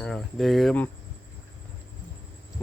อ่าดื่ม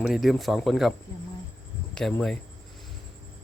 มื้อนี้ดื่มสองคนครับ เดี๋ยวมาแกเมื่อย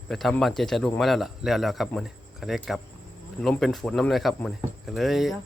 ไปทำบ้านเจจาลุงมาแล้วล่ะ แล้วแล้วครับมื้อนี้ก็ได้กลับเป็นลมเป็นฝนน้ำเลยครับมื้อนี้ก็เลยเดี๋ยว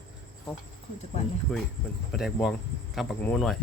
คุยจักวันเลยคุยมันประแดกบองกับบักหมูหน่อย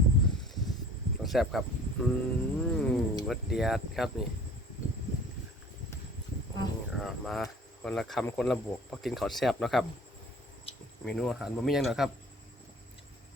ต้องแซ่บครับ อืมเบิดเดียดครับนี่อืมอ่ามาคนละคำคนละบวกพอกินข้าวแซ่บเนาะครับ เมนูอาหารบ่มีหยังหรอกครับ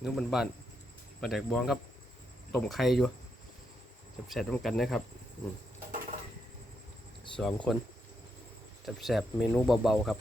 เนื้อบ้านๆ ประแดกบองครับต้มไข่อยู่แซ่บๆต้องกันนะครับอืมสองคนแซ่บๆเมนูเบาๆครับ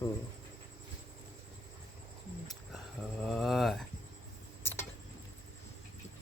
อืมเออ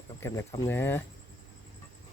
กับแก้มแต่คำนะ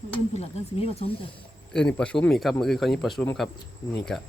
มื้ออื่นพุ่นละกันสิมีผสมจ้ะอื่นนี่ประชุมมีครับมืออื่นเขานี้ประชุมครับ นี่กะ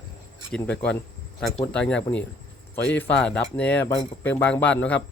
กินไปก่อนต่างคนต่างอยากปะนี่ไฟฟ้าดับแน่บางเป็นบางบ้านเนาะครับ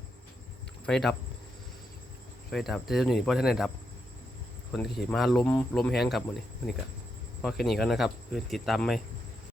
ไฟดับ ไฟดับเดี๋ยวนี้เพราะท่านได้ดับ คนขี่มาล้มล้มแห้งครับวันนี้วันนี้ก็พอแค่นี้กันนะครับติดตามไหม